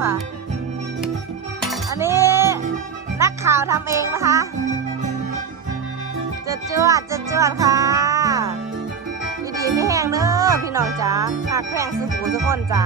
ค่ะ อันนี้นักข่าวทำเองนะคะจะจวดจะจวดค่ะดีดีไม่แห้งเด้อพี่น้องจ๋าหากแพงสุดหูทุกคนจ้า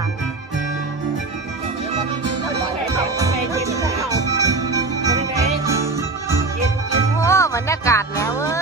โอ้บรรยากาศแล้วเว้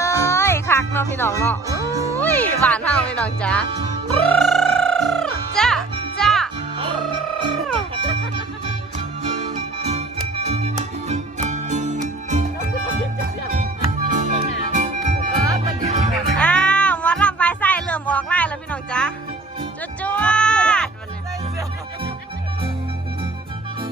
ยคักเนาะพี่น้องเนาะอุ้ยหวานเท่าพี่น้องจ๋า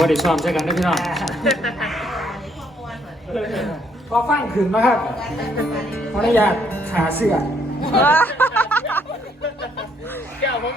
บริซ้อมใช่กันนะพี่น้องพอฟังขึ้นนะครับขออนุญาตขาเสื้อเออ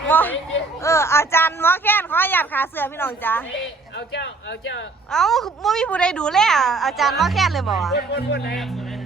หมอเอออาจารย์หมอแค้นขออนุญาตขาเสือพี่น้องจ๊ะเอาเจ้าเอาเจ้าเอ้าไม่มีผู้ใดดูแลอะอาจารย์หมอแค้นเลยบอกพูดพูดพูดอะไร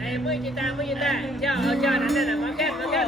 ไอ้มือกีตาร์มือกีตาร์เจ้าเอาเจ้านั่นน่ะมาแก้มาแก้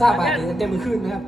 ทราบบาทเต็มมือขึ้นนะครับ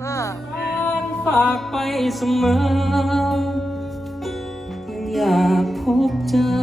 เออฝากไปเสมออยากพบเจอ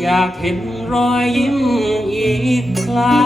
อยากเห็นรอยยิ้มอีกครา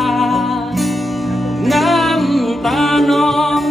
น้ำตานอง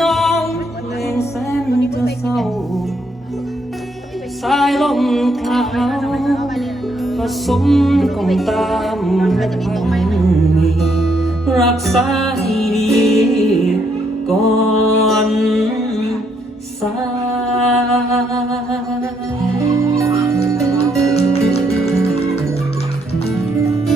น้องเพลงแสนจะเศร้าสายลมพราวผสมกองตามพันมีรักษาให้ดี ก่อน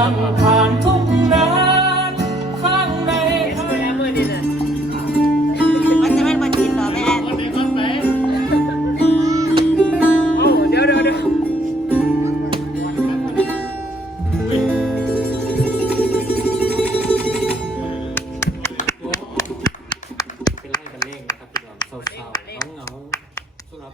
ลังผ่านทุก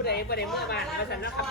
ผู้ใดผู้ใดเมื่อบ้านมาสั่นนะครับ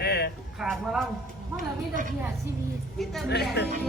เออขาดมาแล้วห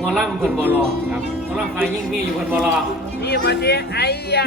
มอลำเพิ่นบอลองครับหมอลำไฟยิ่งมีอยู่เพิ่นบอลองนี่มาเจ๊ไอ้ยา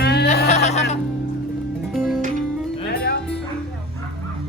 เดี๋ยว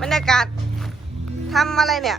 บรรยากาศทำอะไรเนี่ย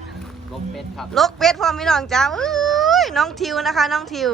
ลมเป็ดครับ ลกเป็ดพ่อพี่น้องจ้าเอ้ยน้องทิวนะคะ น้องทิว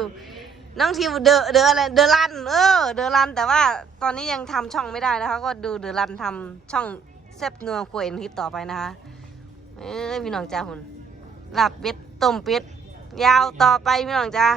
น้องทิวเดอะเดอะอะไรเดอะรันเออเดอะรันแต่ว่าตอนนี้ยังทำช่องไม่ได้นะคะ ก็ดูเดอะรันทำช่องแซบนัวควยทิปต่อไปนะคะเอ้ยพี่น้องจ้าหุ่นลาบเป็ดต้มเป็ดยาวต่อไปพี่น้องจ้า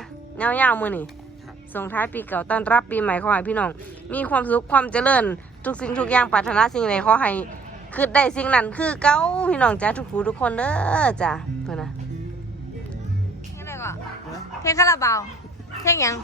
ยาวๆมือนี่ส่งท้ายปีเก่าต้อนรับปีใหม่ขอให้พี่น้อง มีความสุขความเจริญ ทุกสิ่งทุกอย่างปรารถนาสิ่งใดขอให้คือได้สิ่งนั้นคือเก้าพี่น้องจ้าทุกผู้ทุกคนเด้อจ้าเพื่อนนะเพลงอะไรก่อนเพลงคาราบาว เพลงหยัง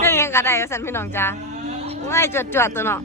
เพลงหยังก็ได้สันพี่น้องจ้าง่ายจวดจวดๆตัวเนาะ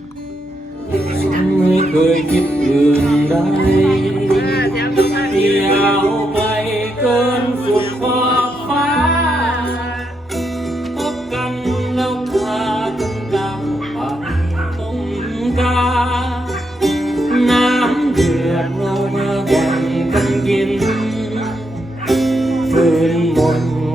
ไม่เคยคิดอื่นใดเดี๋ยวต้องมาที่ยาวไปเกินสุด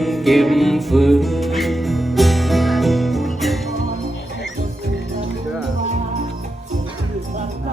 นเก็บฟืน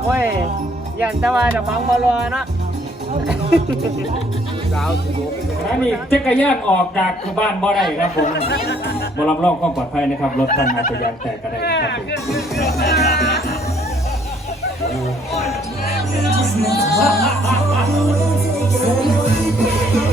โอ้ยยันต่ว่าจะฟังบอลเนาะอันนี้จักรยานออกจากบ้านบ่ได้ครับผมบรับรองความปลอดภัยนะครับ รถท่านอาจจะยางแตกก็ได้ครับผ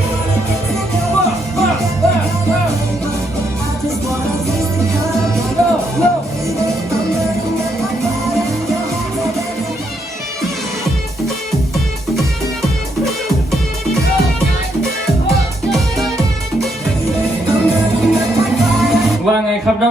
ม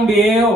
บน้องบิว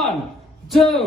one two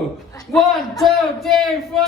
one two three four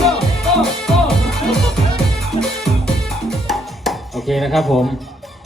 go go go โอเคนะครับผม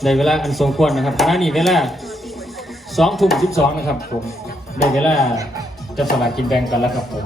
ในเวลาอันสมควรนะครับขณะนี้เวลาสองทุ่มสิบสองนะครับผมในเวลาจะสลากกินแบ่งกันแล้วครับผม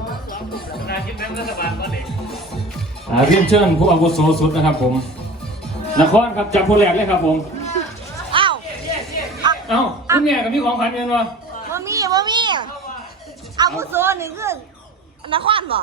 นาคิดแบงก์รัฐบาลก็เด็กอ่าเรียนเชิญผู้อาวุโสสุดนะครับผม นครครับจับผู้แรกเลยครับผมอ้าวเอ้าคุณแม่กับพี่ของขวัญเงินวะบ่มีบ่มีอาวุโสนี่คือนครบ่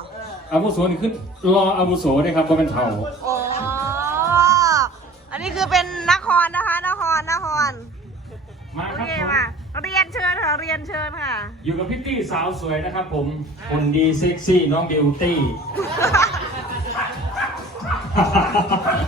อาวุโสนี่ขึ้นรออาวุโสได้ครับเพราะเป็นเท่าอ๋ออันนี้คือเป็นนครนะคะ นครนครมาโอครับเคผมมาเรียนเชิญค่ะเรียนเชิญค่ะ อยู่กับพี่ตี้สาวสวยนะครับผมคนดีเซ็กซี่น้องบิวตี้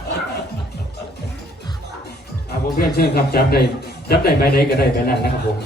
อา ผมเรียนเชิญครับจับได้จับได้ใบใดก็ได้ใบนั้นนะครับผม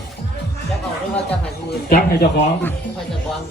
จะบอกด้วยว่าจะผ่านมือจับให้เจ้าของค่อยจะกว้าง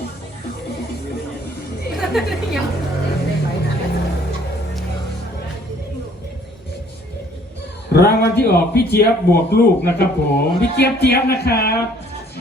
รางวัลที่ออกพี่เจี๊ยบบวกลูกนะครับผมพี่เจี๊ยบเจี๊ยบนะครับ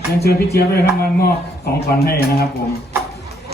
เรียนเชิญพี่เจี๊ยบเลยครับมามอบของขวัญให้นะครับผม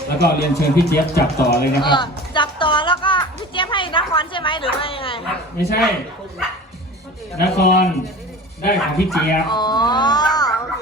แล้วก็เรียนเชิญพี่เจี๊ยบจับต่อเลยนะเอครับอจับต่อแล้วก็พี่เจี๊ยบให้นครใช่ไหมหรือว่ายังไง ไม่ใช่ นครได้ของพี่เจี๊ยบอ๋อ โอเค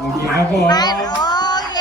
โอเคครับผมได้โอเค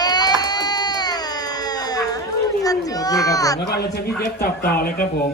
กันโอเคครับผมแล้วก็เรียนเชิญพี่เจี๊ยบจับต่อเลยครับผม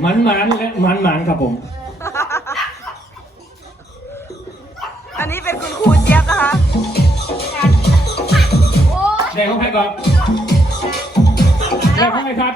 หมันหมันและหมันหมันครับผม อันนี้เป็นคุณครูเจี๊ยบนะคะ ได้ของใครก่อนได้ของใครครับ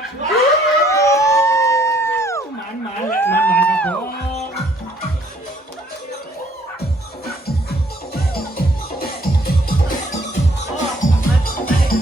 หมัน หมันและหมันหม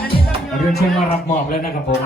ันครับผมเรียนเชิญมารับมอบแล้วนะครับผม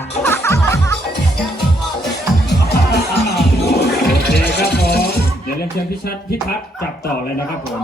โอเคครับผมเดี๋ยวเรียนเชิญพี่ชัดพี่พัดจับต่อเลยนะครับผม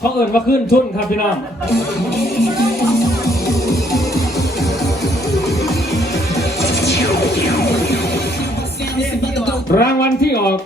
เขาเอิ่นว่าขึ้นทุนครับพี่น้อง รางวัลที่ออก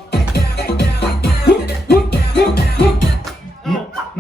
ฮึบฮึบฮึบฮึบ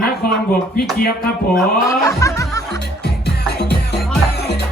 นครบวกพี่เจียบครับผม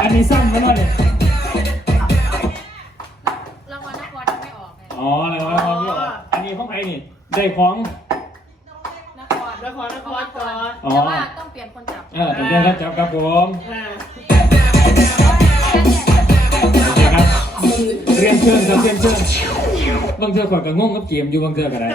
อันนี้สั้นไปหน่อยรางวัลนักบอลยังไม่ออกไงอ๋ออะไรวะของพี่ออกอันนี้ของใครนี่ ได้ของนักบอลนครนครก่อนอ๋อแต่ว่าต้องเปลี่ยนคนจับ เออต้องเรียนครับจับครับผมอ่าโอเคครับเรียนเชิญครับเรียนเชิญ บางเทือข่อยก็งงกับเกมอยู่บางเทือก็ได้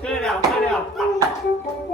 เกิดแล้วเกิดแล้ว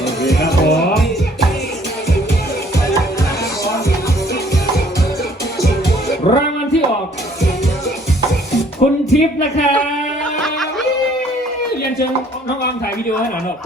โอเคครับผมรางวัลที่ออก คุณทิพย์นะครับเรียนเชิญน้องออมถ่ายวิดีโอให้หน่อยหน่อย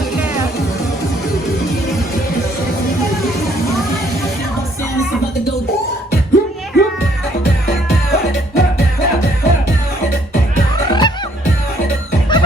เ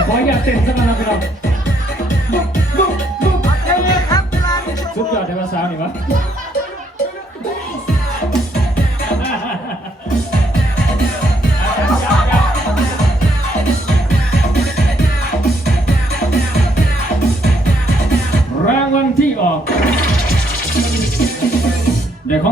ขออย่าตเต้นสักหน่อยนะพี่น้องโอเคครับลาชสุดมยอดในภาษานี่วะ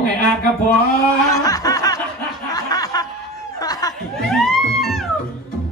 เดี๋ยวของไงอาร์ตครับผม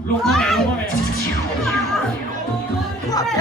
ลูกพ่อไหนลูกพ่อไหน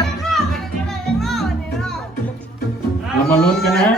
เรามาลุ้นกันนะ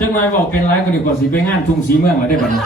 จะอยบอกเป็นไรก็ดีกว่าสิไปงานทุ่งสีเมืองมาได้บัดนี้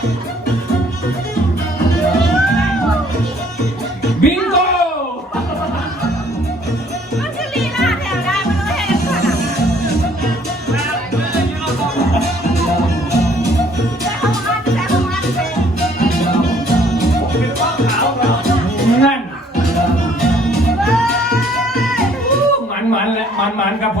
มันหมันมันครับผ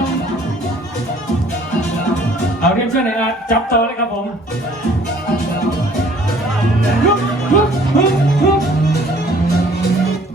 มเอาเรียนเชิญหน่อยอะจับต่อเลยครับผม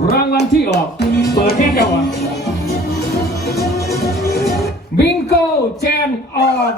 รางวัลที่ออก เปิดให้เจ้าอะบิงโกแจนออน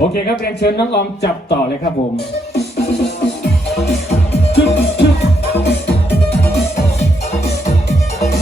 โอเคครับเรียนเชิญน้องออมจับต่อเลยครับผมชึบชึบ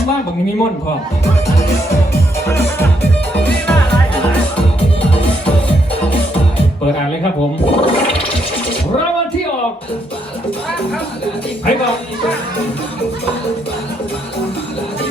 ว่างผมมีม่นพอเปิดอ่านเลยครับผมรางวัลที่ออกใครบอก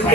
ใคร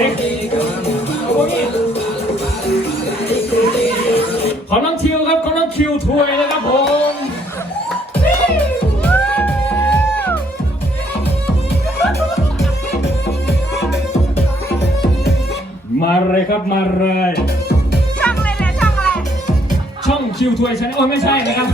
ครับขอน้องคิวถวยนะครับผมมาเลยครับมาเลย ช่างเลยเนี่ยช่างอะไร ช่องคิวทวยชาแนลโอ้ยไม่ใช่นะครับ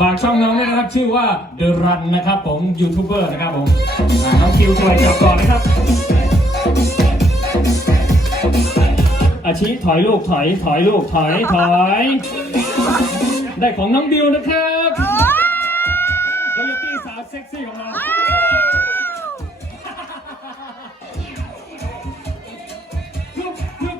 ฝากช่องน้องด้วยนะครับ ชื่อว่า The Run นะครับผมยูทูบเบอร์นะครับผมอ่าน้องคิวทวยจับก่อนนะครับ อาชีถอยลูกถอยถอยลูกถอยถอย ได้ของน้องดิวนะครับโคโยตี้สาวเซ็กซี่ของเรา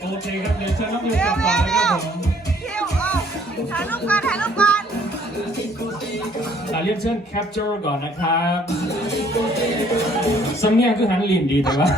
โอเคครับเดี๋ยวเชิญน้องดิวกลับก่อนนะครับผมคิวอ๋อถ่ายรูปก่อนถ่ายรูปก่อนอ่าเรียนเชิญแคปเจอร์ก่อนนะครับสำเนียงคือหันลินดีแต่ว่า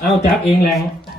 เอาจับเองแรงราง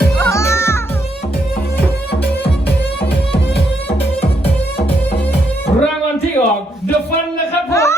ที่ออก The Fun นะครับผม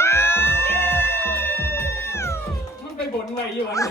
มันไปบ่นไว้อยู่อันนี้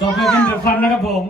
ต่อไปเป็น The Fun นะครับผม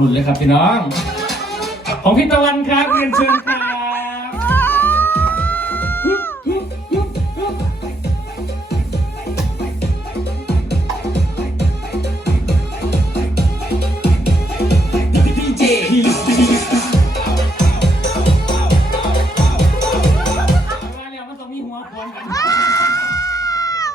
รุ่นเลยครับพี่น้อง ของพี่ตะวันครับเรียนเชิญครับ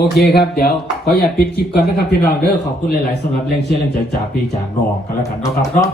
อเคครับ เดี๋ยวขออย่าปิดคลิปก่อนนะครับพี่น้องเด้อขอบคุณหลาย ๆสำหรับแรงเชียร์แรงใจจากพี่จากน้องกันแล้วกันเนาะครับเนาะ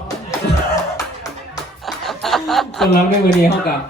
สำหรับในวันนี้เขากับ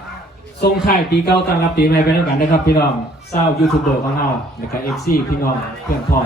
ส่งท้ายปีเก่าต้อนรับปีใหม่ไปด้วกันนะครับพี่น้องเศร้ายูทูบเบอร์ของเราแล้วก็เอฟซีพี่น้องเพื่อนพ้อง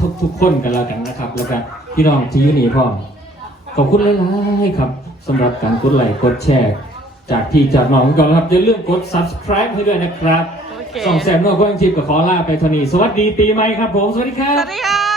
ทุกทุกคนกันแล้วกันนะครับ แล้วก็พี่น้องที่อยู่นี่พร้อขอบคุณหลายๆครับสำหรับการกดไลค์กดแชร์ จากพี่จากน้องก่อนนะครับอย่าลืมกด subscribe ให้ด้วยนะครับ ส่องแสบนวดก็ยังทิพย์กับขอลาไปเทานีสวัสดีปีใหม่ครับผม สวัสดีครัสบ วัสดีค่ะ